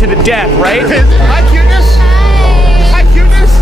to the death, right? Hi, cuteness. Hi, cuteness.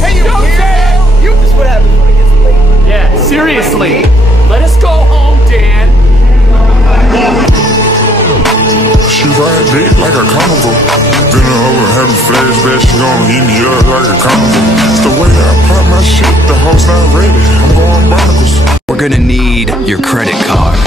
Hey, you here? You. This is what happens when it gets late. Yeah, seriously. Let us go home, Dan. She ride dick like a carnival. Been over having flashbacks, she gon' eat me up like a carnival. It's the way I pop my shit, the house not ready. I'm going barnacles. We're gonna need your credit card.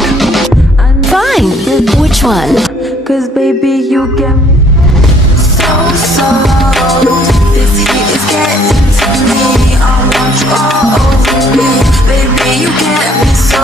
Fine. Which one? Cause baby, you get me so, so This heat is getting to me I want you all over me Baby, you get me so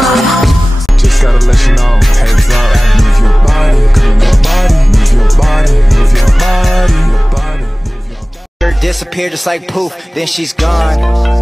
Just gotta let you know, heads up, move your body, move your body, move your body, move your body, your body, move your body. Disappear just like poof, then she's gone.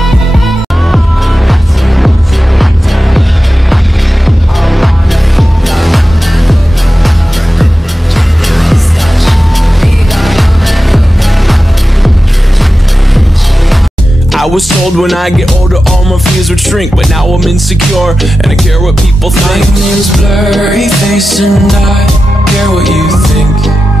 I was told when I get older all my fears would shrink But now I'm insecure and I care what people think. My name's Blurryface and I care what you think.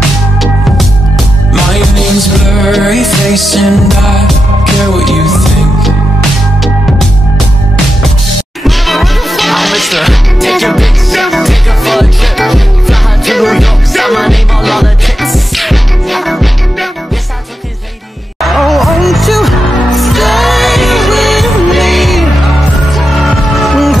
My name's Blurry Face and I care what you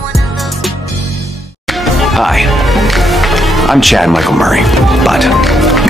wanna lose me. Hi. I'm Chad Michael Murray, but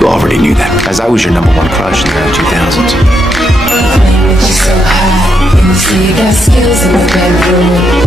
you already knew that, as I was your number one crush in the early 2000s.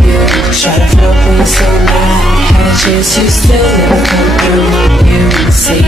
You try to you still come through. You see.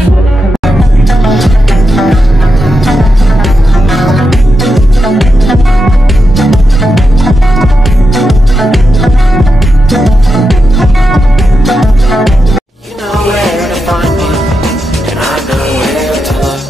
Know where to find me And I know where to look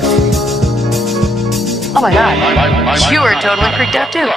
Oh my god. You are totally freaked out too.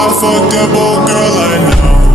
I fucked up old girl, I know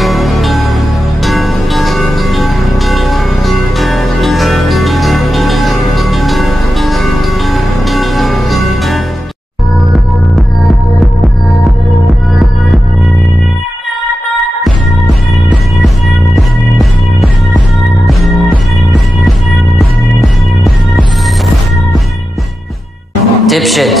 Dipshits,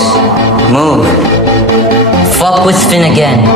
move fuck with Finn again,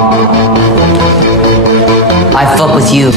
I fuck with you.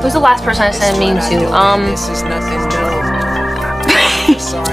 Who's the last person I sent meme to? Um,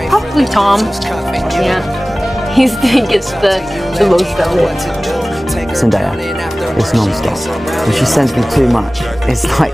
probably Tom. Yeah, he's he gets the the most of it. Zendaya. It's non-stop. And she sends me too much. It's like,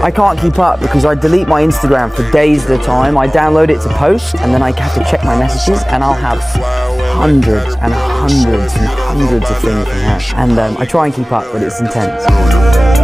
I can't keep up because I delete my Instagram for days at a time. I download it to post and then I have to check my messages and I'll have hundreds and hundreds and hundreds of things from her. And um, I try and keep up, but it's intense.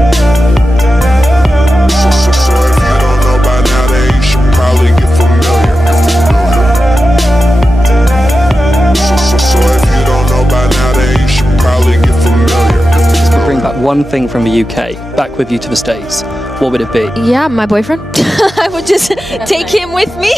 One thing from the UK back with you to the States, what would it be? Yeah, my boyfriend. I would just take him with me.